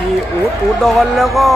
พี่อูดอูดอนแล้วก็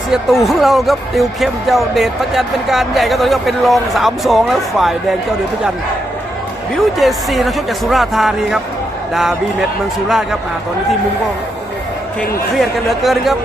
เสียตูของเราครับติวเข้มเจ้าเดชพระจันทร์เป็นการใหญ่ครับตอนนี้ก็เป็นรอง3 2แล้วฝ่ายแดงเจ้าเดชพระจันทร์บิวเจซีนักชกจากสุราษฎร์ธานีครับดาบีเม็ดเมืองสุราษฎร์ครับอ่าตอนนี้ที่มุมก็เข่งเครียดกันเหลือเกินครับ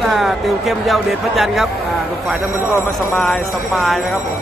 ติวเข้มเจ้าเดชพระจันทร์ครับอ่าฝ่ายนั้นมันก็มาสบายสบายนะครับผม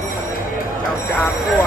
เจ้าจากัว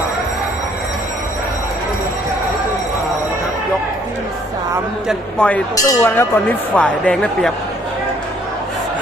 เอาละครับยกที่สามจะปล่อยตัวนะครับตอนนี้ฝ่ายแดงได้เปรียบ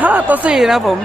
5 ต่อ 4 นะครับผม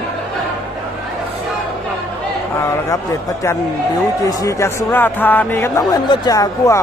เอาละครับเด็ดพระจันทร์บิวจีซีจากสุราษฎร์ธานีครับน้ำเงินก็จากกัว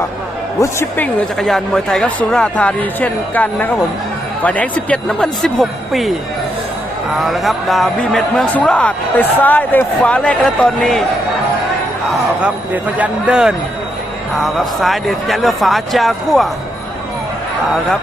วุฒิชิปปิ้งหรือจักรยานมวยไทยครับสุราษฎร์ธานีเช่นกันนะครับผมฝ่ายแดง 17 น้ำเงิน 16 ปี เอาละครับดาบี้เม็ดเมืองสุราษฎร์เตะซ้ายเตะขวาแรกแล้วตอนนี้ เอาครับเด็ดพระจันทร์เดิน เอาครับซ้ายเด็ดยันเลือฝาจากัวเอาครับ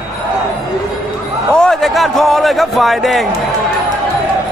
โอ้ยแต่การพอเลยครับฝ่ายแดง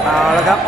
เอาละครับ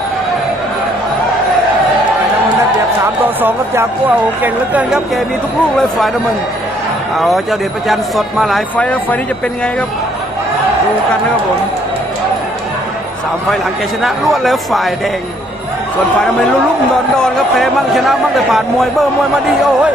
ฝ่ายน้ำมันได้เปรียบสามต่อสองครับจากัวโอ้เก่งเหลือเกินครับแกมีทุกลูกเลยฝ่ายน้ำมันเอาเจ้าเด็ดประจันสดมาหลายไฟแล้วไฟนี้จะเป็นไงครับดูกันนะครับผมสามไฟหลังแกชนะรวดเลยฝ่ายแดง ส่วนฝ่ายน้ำมันลุ่มๆดอนๆครับแพ้มั่งชนะมั่งแต่ผ่านมวยเบอร์มวยมาดีโอ้ย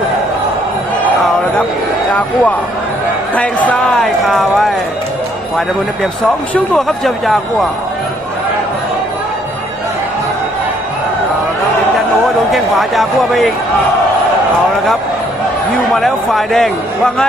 เอาละครับจากัวแทงซ้ายคาไว้ฝ่ายดำเนินเปรียบสองช่วงตัวครับเจ้าจากัว ข้งขวาจากขั้วไปอีก เอาละครับยิวมาแล้วฝ่ายแดงว่าไง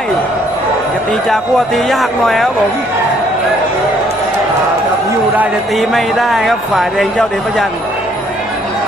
จะตีจากขั้วตียากหน่อยครับผมครับยิวได้แต่ตีไม่ได้ครับฝ่ายแดงเจ้าเดชพยัน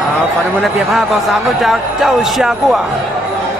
เอาฝ่ายดำเนินเปรียบ5ต่อ3ก็จากเจ้าชากัว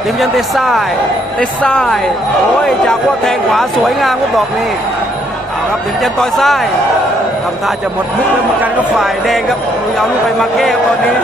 เต็มยันเตะซ้ายเตะซ้ายโอ้ยจากว่าแทงขวาสวยงามครับดอกนี้เอาครับเต็มยันต่อยซ้ายทำท่าจะหมดมุกแล้วเหมือนกันก็ฝ่ายแดงครับเอาลูกไปมาแก้ตอนนี้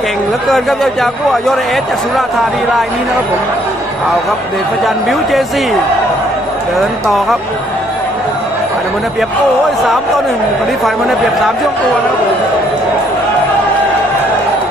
เก่งเหลือเกินครับเจ้าจากัวยอดเอสจากสุราษฎร์ธานีรายนี้นะครับผมเอาครับเดชพยันบิวเจซีเดินต่อครับฝ่ายน้ำมันเปียบโอ้ยสามต่อหนึ่งตอนนี้ฝ่ายน้ำมันเปียบสามช่วงตัวนะครับผม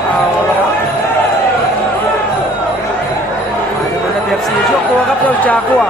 เอาละครับอาจจะเป็นระเบียบสี่ช่วงตัวครับเจ้าจากัว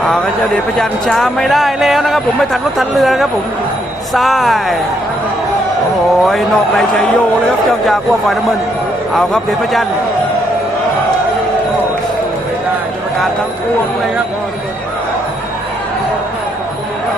เอ่าก็เจ้าเดชพยันช้าไม่ได้แล้วนะครับผมไม่ทันรถทันเรือนะครับผมซ้าย โอ้ยนอกในชัยโยเลยครับเจ้าจากัวฝ่ายน้ำมันเอาครับเดชพยันโอ้ยสู้ไม่ได้กรรมการทั้งปวงเลยครับ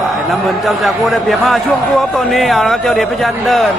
ฝ่ายน้ำมันเจ้าจากัวได้เปรียบห้าช่วงตัวครับตอนนี้เอาละครับเจ้าเดชพยันเดิน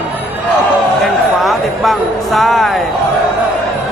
แข้งขวาติดบังซ้าย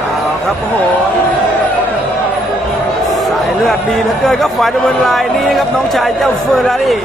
เอาครับโอ้โหสายเลือดดีเหลือเกินครับฝ่ายตะวันลายนี้ครับน้องชายเจ้าเฟอร์รารี่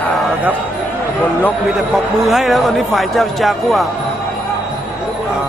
เอาครับ บนล็อกมีแต่ปรบมือให้แล้วตอนนี้ฝ่ายเจ้าจากัวเอา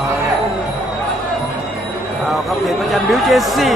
เอาครับเห็นพระจันทร์บิวเจสซี่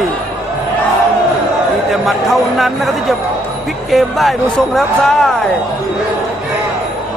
มีแต่หมัดเท่านั้นนะครับที่จะพลิกเกมได้ดูทรงแล้วซ้าย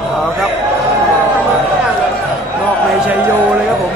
เอาครับนอกในชัยโยเลยครับผม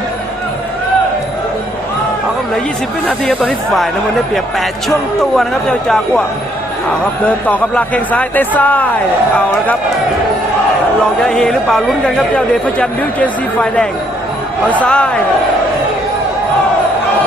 เอาครับเหลือ 20 วินาทีตอนนี้ฝ่ายน้ำมันได้เปรียบ 8 ช่วงตัวนะครับเจ้าจากัวเอาครับเดินต่อครับลากแข้งซ้ายเตะซ้ายเอาละครับ ลองจะเฮหรือเปล่าลุ้นกันครับเจ้าเดชพระจันทร์บิวเจซีฝ่ายแดงเอาซ้าย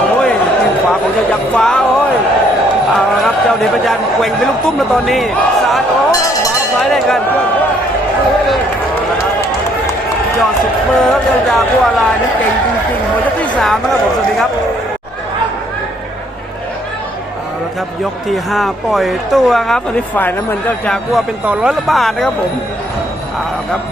โอ้ยแข้งขวาของเจ้าจากฟ้าโอ้ยเอาละครับเจ้าเดชพระจันทร์แกว่งเป็นลูกตุ้มแล้วตอนนี้ซ้ายโอ้ยขวาซ้ายได้กันยอดสุดเบอร์ครับเจ้าจากัวลายนี่เก่งจริงๆหัวยกที่สามนะครับผมสวัสดีครับครับยกที่ 5 ปล่อยตัวครับตอนนี้ฝ่ายน้ำเงินเจ้าจากัวเป็นต่อร้อยละบาทนะครับผม เอาละครับ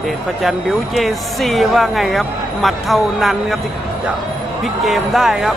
เดชประจันบิวเจซีว่าไงครับหมัดเท่านั้นครับที่จะพลิกเกมได้ครับ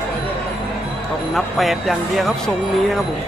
ต้องนับแปดอย่างเดียวครับทรงนี้นะครับผม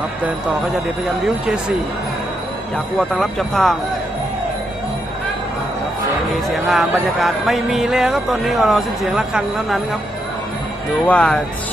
ครับเดินต่อก็จะเดชประจันบิวเจซีจากลัวตั้งรับจับทางเอาละครับเสียงเฮเสียงฮาบรรยากาศไม่มีแล้วครับตอนนี้ก็รอสิ้นเสียงระฆังเท่านั้นครับดูว่า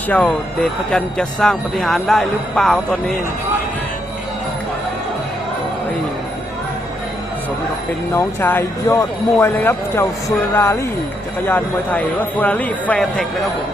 เจ้าเดชพระจันทร์จะสร้างปฏิหารได้หรือเปล่าตอนนี้ เป็นน้องชายยอดมวยเลยครับ เจ้าเฟอร์รารี่จักรยานมวยไทยหรือว่าเฟอร์รารี่แฟร์เทคนะครับผม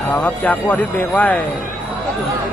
เอาครับจากวัวดิสเบรกไว้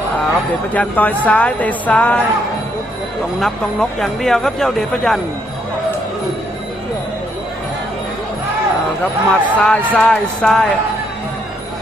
เอาครับเดชพระจันต่อยซ้ายเตะซ้ายต้องนับต้องนกอย่างเดียวครับเจ้าเดชพระจันเอาครับหมัดซ้ายซ้ายซ้าย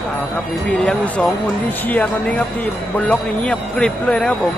เอาครับมีพี่เลี้ยงสองคนที่เชียร์ตอนนี้ครับที่บนล็อกนี่เงียบกริบเลยนะครับผม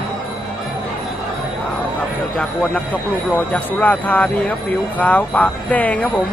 จ้าจากวนนักชกลูกโลจากสุราธานีครับผิวขาวปากแดงครับผม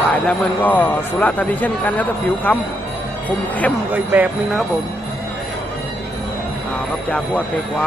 ฝ่ายน้ำเงินก็สุราธานีเช่นกันครับแต่ผิวค้ำคมเข้มก็อีกแบบนึงนะครับผมอาครับจากวดเตะขวา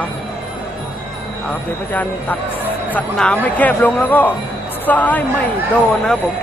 อาครับเดชพระจันทร์ตัดสัดหนามให้แคบลงแล้วก็ซ้ายไม่โดนนะครับผม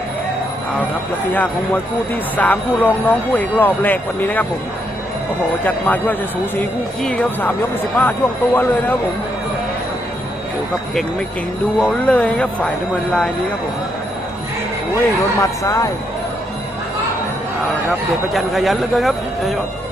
เอาครับยกที่ห้าของมวยคู่ที่สามคู่รองน้องคู่เอกรอบแรกวันนี้นะครับผมโอ้โหจัดมาช่วยจะสูสีคู่ขี้ครับสามยกสิบห้าช่วงตัวเลยนะครับผม ดูครับเก่งไม่เก่งดูเอาเลยครับฝ่ายดำเนินลายนี้ครับผมโอ้ยโดนหมัดซ้ายเอาละครับเดชประจันขยันเหลือเกินครับ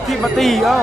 ที่มาตีเอ้า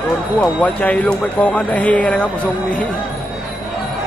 โดนขั้วหัวใจลงไปกองอันเดเฮเลยครับทรงนี้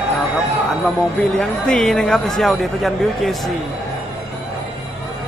เอาครับอันมามองพี่เลี้ยงตีนะครับเซียวเดชประจันบิวเจซี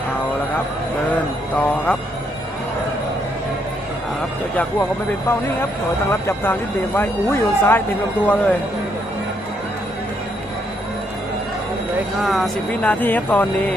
เอาละครับเดินต่อครับ เจ้าจากัวก็ไม่เป็นเป้านี่ครับถอยตั้งรับจับทางที่เบรกไว้อุ้ยโดนซ้ายเต็มลำตัวเลยเหลยห้าสิบวินาทีครับตอนนี้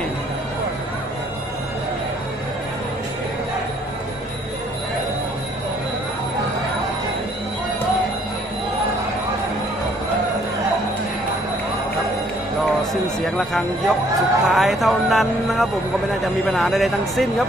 รอสิ้นเสียงระฆังยกสุดท้ายเท่านั้นนะครับผมก็ไม่น่าจะมีปัญหาใดๆทั้งสิ้นครับ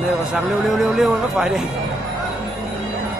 เนเนอก็สั่งเร็วเร็วเร็วเร็วครับฝ่ายเด็ก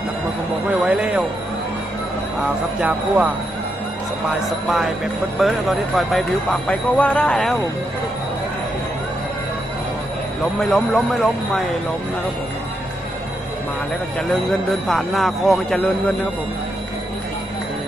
นักมวยก็บอกไม่ไหวแล้วอ่าครับจากัวสบายสบายแบบเบิร์ดๆตอนนี้ปล่อยไปผิวปากไปก็ว่าได้แล้วผมล้มไม่ล้มล้มไม่ล้มไม่ล้มนะครับผมมาแล้วก็เจะเริญเงินเดินผ่านหน้าคลองเจะเริญเงินนะครับผม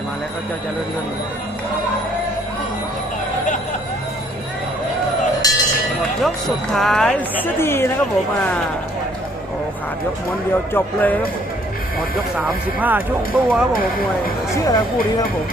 มาแล้วก็เจะเจริญเงิน ดยกสุดท้ายสักทีนะครับผมอ่าโอ้ขาดยกม้วนเดียวจบเลยครับหมดยก 35 ช่วงตัวครับผมมวยเชื่อแล้วคู่นี้ครับผม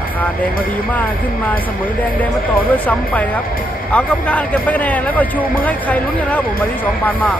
ราคาแดงมาดีมากขึ้นมาเสมอแดงแดงมาต่อด้วยซ้ำไปครับ เอากรรมการเก็บไปคะแนนแล้วก็ชูมือให้ใครลุ้นกันนะครับผมมาที่2พันมา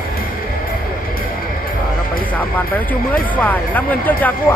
อ่าครับไปที่3พันไปก็ชูมือให้ฝ่ายน้ำเงินเจ้าจากัว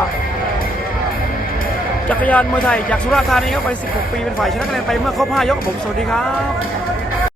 จักรยานมวยไทยจากสุราษฎร์ธานีครับไป 16 ปีเป็นฝ่ายชนะคะแนนไปเมื่อครบ5ยกครับผมสวัสดีครับ